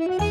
بسم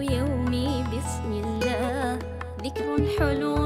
يومي بسم الله. ذكر حلو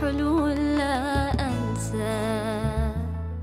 حلو لا أنسى.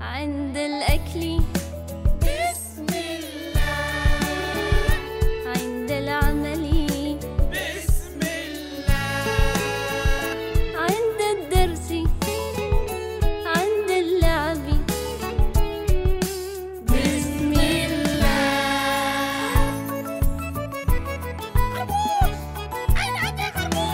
عند الأكل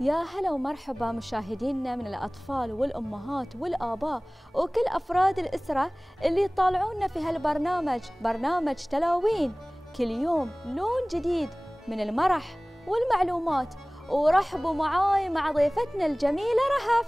يا هلا ومرحبا مشاهدينا من الأطفال والأمهات والآباء وكل أفراد الأسرة اللي يطالعونا في هالبرنامج برنامج تلاوين. كل يوم لون جديد من المرح والمعلومات. ورحبوا معاي مع ضيفتنا الجميلة رهف.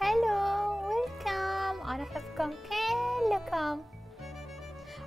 هلو ويلكم أنا أحبكم كلكم.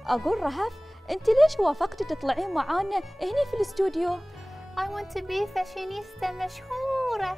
أقول رهف أنت ليش وافقتي تطلعين معانا هنا في الاستوديو؟ I want to be fashionista مشهورة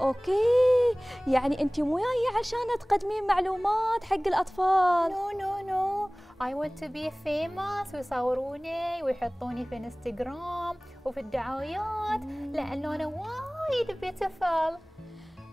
okay. يعني أنت مو جاية عشان تقدمين معلومات حق الأطفال. نو نو نو I want to be famous. ويصوروني ويحطوني في انستغرام وفي الدعايات. لأنه أنا وايد beautiful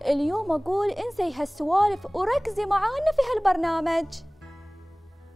اليوم أقول انسي هالسوالف وركزي معانا في هالبرنامج.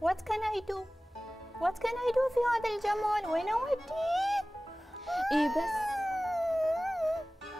What can I do? What can I do في هذا الجمال؟ وين أودي؟ إي بس.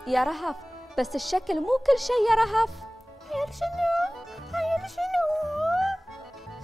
يا رهف بس الشكل مو كل شيء يا رهف هيل شنو؟ هيل شنو؟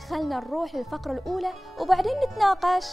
خلنا نروح للفقرة الأولى وبعدين نتناقش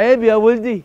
عيب يا ولدي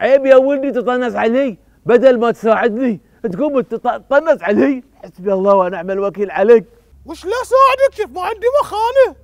عيب يا ولدي تطنز علي بدل ما تساعدني تقوم تطنز علي. حسبي الله ونعم الوكيل عليك. وش لا ساعدك شوف ما عندي مخانه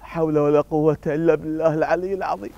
حول ولا قوة إلا بالله العلي العظيم.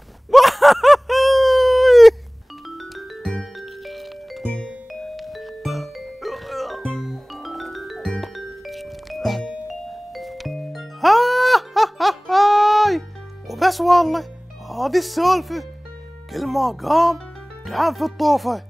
هاي. وبس والله هذه السالفة. كل ما قام دعم في الطوفة.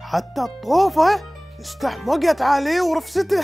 حتى الطوفة استحمقت عليه ورفسته.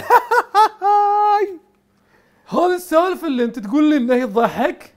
هاي هذه السالفة اللي أنت تقول لي إنها هي تضحك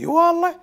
إي والله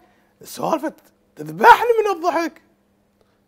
السالفة تذبحني من الضحك.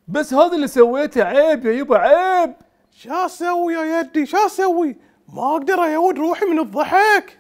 بس هذا اللي سويته عيب يا يبا عيب. شو أسوي يا يدي؟ شو أسوي؟ ما أقدر ايود روحي من الضحك.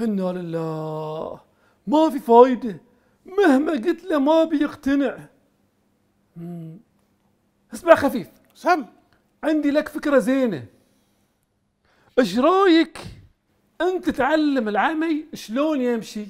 إنا لله ما في فايدة. مهما قلت له ما بيقتنع. اسمع خفيف. سم. عندي لك فكرة زينة. إيش رأيك انت تعلم العمي شلون يمشي؟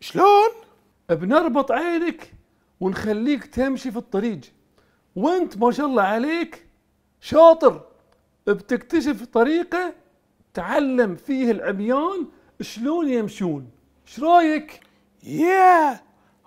شلون؟ بنربط عينك ونخليك تمشي في الطريق. وأنت ما شاء الله عليك شاطر. بتكتشف طريقة تعلم فيه العميان شلون يمشون. إيش رأيك؟ ياه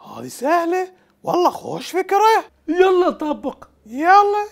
هذه سهلة. والله خوش فكرة. يلا طبق. يلا.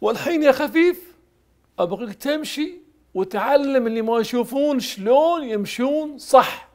والحين يا خفيف أبغيك تمشي وتعلم اللي ما يشوفون شلون يمشون صح.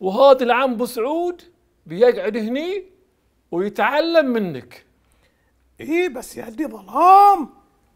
وهذا العم أبو سعود بيقعد هني ويتعلم منك. إيه بس يدي ظلام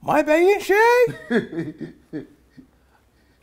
ما يبين شيء.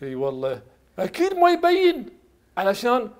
إي والله. أكيد ما يبين. علشان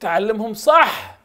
تعلمهم صح.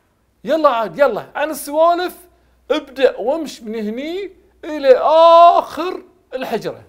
يلا عاد يلا. عن السوالف ابدأ وامش من هني إلى آخر الحجرة.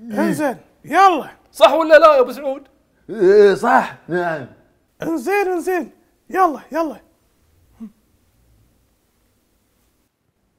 انزين يلا. صح ولا لا يا أبو سعود؟ إيه، صح. نعم. انزين انزين. يلا يلا.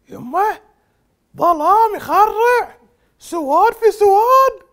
يمه ظلام يخرع. سواد في سواد.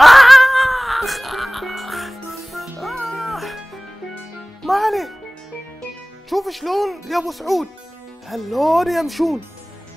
آخ! آه! ما عليه. شوف شلون يا أبو سعود. هاللون يمشون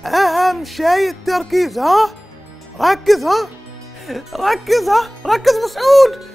أهم شيء التركيز ها؟ ركز ها؟ ركز ها؟ ركز أبو سعود.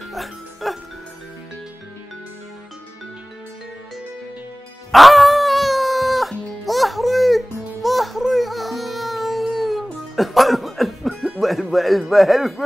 ألف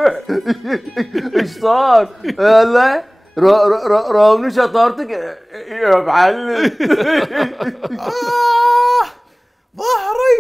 إيش صار؟ الله را- را- را- راوني شطارتك. يا معلم. آه ظهري.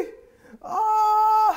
آه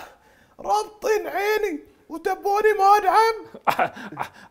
ربطين عيني. وتبوني ما أدعم.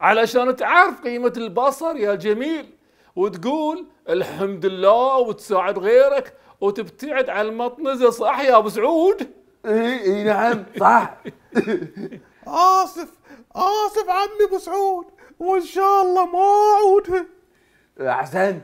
علشان تعرف قيمة البصر يا جميل؟ وتقول الحمد لله وتساعد غيرك وتبتعد عن المطنزة صح يا أبو سعود؟ إي نعم صح. آسف آسف عمي أبو سعود وإن شاء الله ما أعود. أحسنت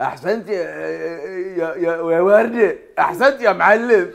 أحسنت يا يا يا, يا ورده أحسنت يا معلم.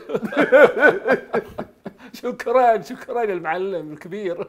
شكرا شكرا المعلم الكبير.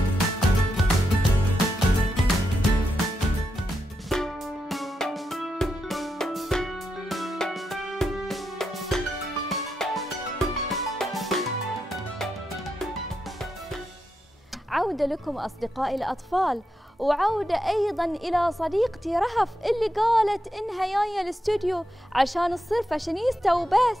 عودة لكم أصدقائي الأطفال وعودة أيضا إلى صديقتي رهف اللي قالت إنها جاية الاستوديو عشان تصير فاشينيستا وبس.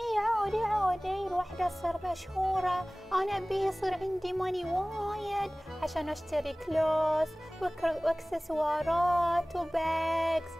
إي عادي عادي الوحدة تصير مشهورة. أنا أبي يصير عندي money وايد عشان أشتري clothes وك- وإكسسوارات و bags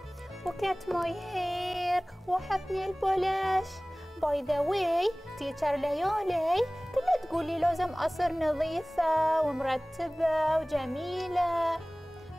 و cut my hair وأحب nail polish by the way teacher ليالي كلها تقولي لازم أصير نظيفة ومرتبة وجميلة.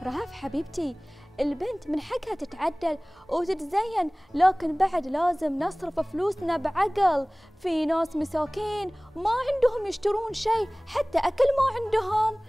رهف حبيبتي البنت من حقها تتعدل وتتزين لكن بعد لازم نصرف فلوسنا بعقل. في ناس مساكين ما عندهم يشترون شيء حتى أكل ما عندهم.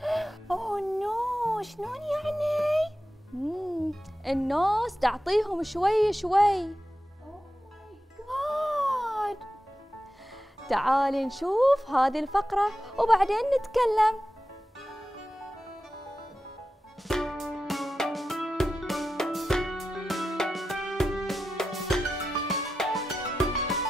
oh no شلون يعني؟ الناس تعطيهم شوي شوي. تعالي نشوف هذه الفقرة وبعدين نتكلم.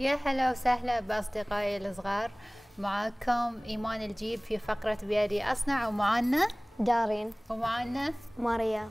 يا هلا وسهلا بأصدقائي الصغار. معاكم إيمان الجيب في فقرة بيدي أصنع ومعانا دارين. ومعانا ماريا.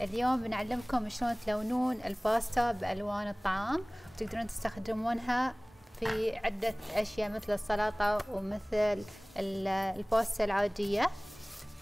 اليوم بنعلمكم شلون تلونون الباستا بألوان الطعام. وتقدرون تستخدمونها في عدة أشياء مثل السلطة ومثل ال- الباستا العادية.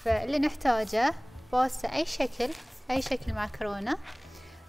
فاللي نحتاجه باستا أي شكل أي شكل معكرونة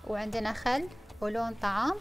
وعندنا خل ولون طعام.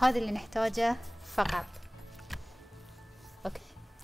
هذا اللي نحتاجه فقط. okay.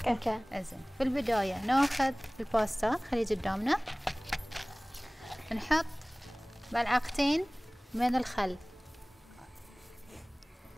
okay. زين في البداية ناخذ الباستا خليه قدامنا. نحط ملعقتين من الخل.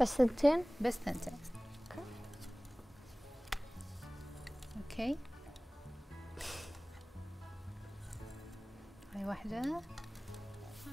بس ثنتين بس ثنتين okay. هاي واحدة.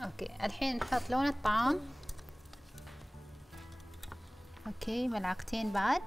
أوكي. الحين نحط لون الطعام. okay. ملعقتين بعد.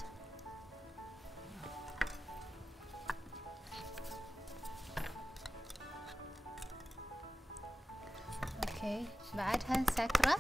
بعدها نسكره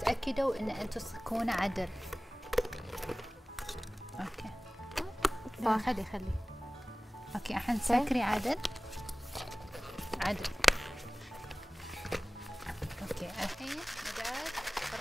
تأكدوا إن أنتم تسكرونه عدل. okay. لا خلي خلي. okay الحين سكري عدل. عدل. أوكي الحين نقعد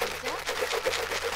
الرجال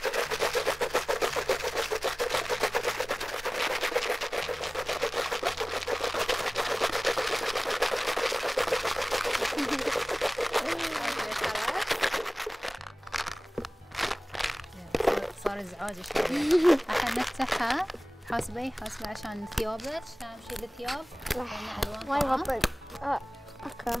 شوي. الحين نفتحها. حاسبي حاسبي عشان ثيابك عشان نشيل الثياب طعام. يغطي آه. أوكي.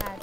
بعد.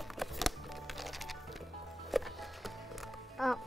آه.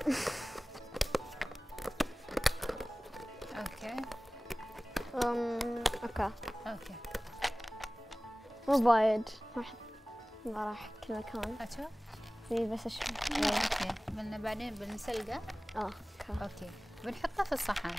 أوكي. أم، أوكي. أوكي. مو راح ما راح كل مكان. أشوف في بس أشوف. أوكي. بعدين بنسلقه. آه أوكي. أوكي. بنحطه في الصحن.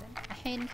زين. الحين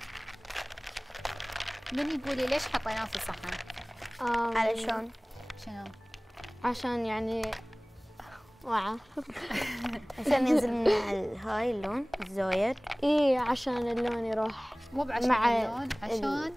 من يقول لي ليش حطيناه في الصحن؟ علشان شنو؟ عشان يعني ما اعرف عشان ينزل من ال- هاي اللون الزايد إي عشان اللون يروح مو بعشان مع اللون ال- عشان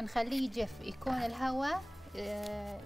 نخليه يجف يكون الهواء آه،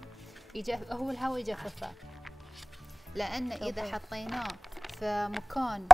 يجف هو الهواء يجففه. لأن إذا حطيناه في مكان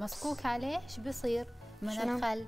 مصكوك عليه إيش بيصير؟ من شنو؟ الخل.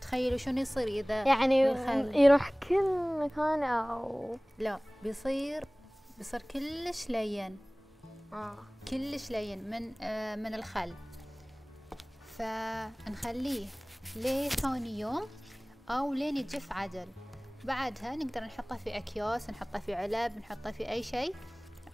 تخيلوا شنو يصير إذا يعني الخل. يروح كل مكان أو لا بيصير بيصير كلش لين. آه. كلش لين من آه من الخل. فنخليه ليه ثاني يوم أو لين يجف عدل بعدها نقدر نحطه في أكياس نحطه في علب نحطه في أي شيء.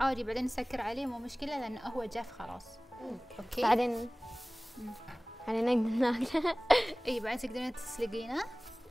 عادي بعدين نسكر عليه مو مشكلة لأنه هو جف خلاص. okay. بعدين يعني نقدر اي بعدين تقدرين تسلقينه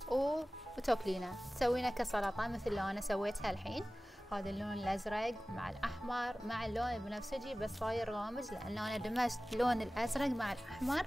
و- وتاكلينه تسوينه كسلطة مثل اللي أنا سويتها الحين. هذا اللون الأزرق مع الأحمر مع اللون البنفسجي بس صاير غامج لأن أنا دمجت اللون الأزرق مع الأحمر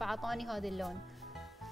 فعطاني هذا اللون.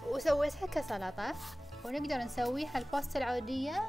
وسويتها كسلطة. ونقدر نسويها الباستا العادية.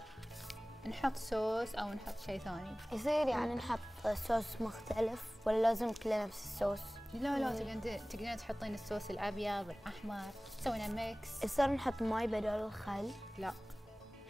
نحط صوص أو نحط شيء ثاني. يصير يعني نحط صوص مختلف ولا لازم كله نفس الصوص؟ لا لا تقدرين تقدرين تحطين الصوص الأبيض الاحمر تسوينه mix يصير نحط ماي بدل الخل؟ لا.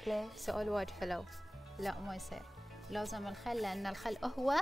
ليش؟ سؤال وايد حلو. لا ما يصير. لازم الخل لأن الخل هو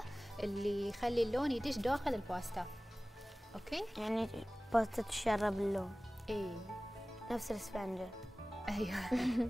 اللي يخلي اللون يدش داخل الباستا. okay؟ يعني باستا تشرب اللون. إي. نفس الاسفنجة. أيوه.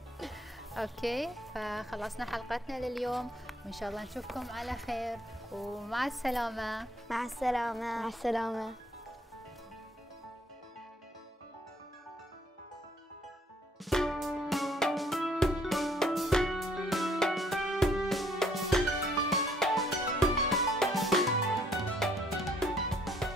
أوكي فخلصنا حلقتنا لليوم. وإن شاء الله نشوفكم على خير. ومع السلامة. مع السلامة. مع السلامة.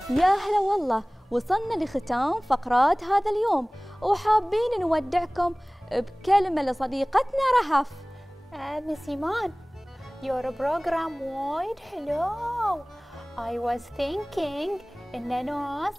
يا هلا والله وصلنا لختام فقرات هذا اليوم. وحابين نودعكم بكلمة لصديقتنا رهف. آه، مس ايمان your program وايد حلو I was thinking إن ناس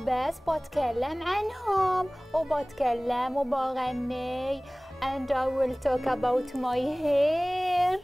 بس بتكلم عنهم وبتكلم وبغني and I will talk about my hair.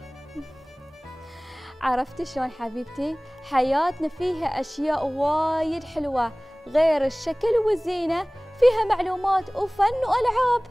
عرفتي شلون حبيبتي؟ حياتنا فيها أشياء وايد حلوة غير الشكل والزينة. فيها معلومات وفن وألعاب.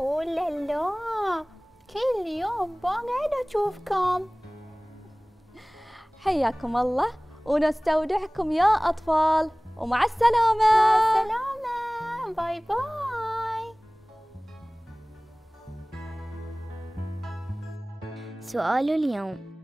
أوه لا لا كل يوم بقعد أشوفكم. حياكم الله ونستودعكم يا أطفال ومع السلامة. مع السلامة. باي باي. سؤال اليوم.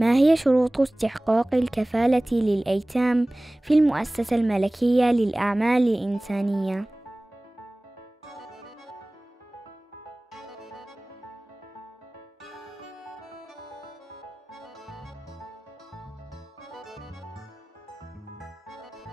ما هي شروط استحقاق الكفالة للأيتام في المؤسسة الملكية للأعمال الإنسانية؟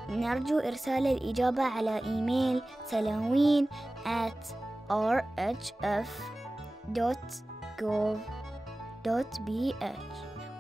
نرجو إرسال الإجابة على إيميل سلاوين at rhf.gov.bh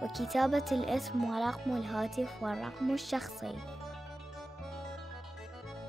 وكتابة الاسم ورقم الهاتف والرقم الشخصي.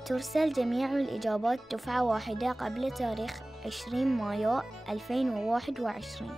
ترسل جميع الإجابات دفعة واحدة قبل تاريخ 20 مايو 2021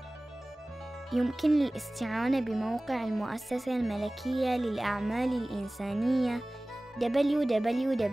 يمكن الاستعانة بموقع المؤسسة الملكية للأعمال الإنسانية www.rhf.gov.ph